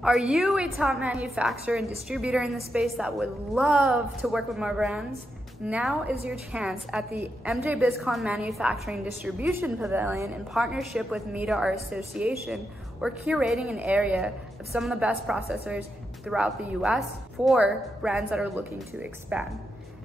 Are you a top manufacturer and distributor in the space that would love to work with more brands? Now is your chance at the MJ BizCon Manufacturing Distribution Pavilion in partnership with MITA, our association. We're curating an area of some of the best processors throughout the US for brands that are looking to expand.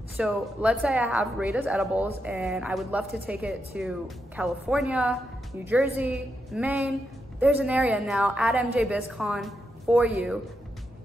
So let's say I have Rita's Edibles and I would love to take it to California, New Jersey, Maine. There's an area now at MJ BizCon for you.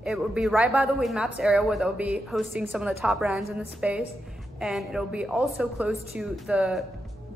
It will be right by the Weedmaps area where they'll be hosting some of the top brands in the space. And it'll be also close to the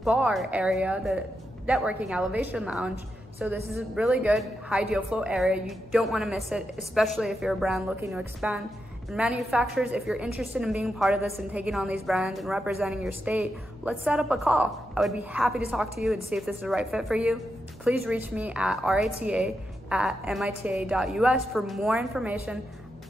bar area, the networking elevation lounge. So this is a really good high deal flow area. You don't wanna miss it, especially if you're a brand looking to expand. And manufacturers, if you're interested in being part of this and taking on these brands and representing your state, let's set up a call. I would be happy to talk to you and see if this is the right fit for you. Please reach me at RITA at mita.us for more information.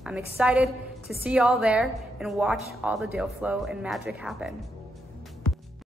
I'm excited to see y'all there and watch all the deal flow and magic happen.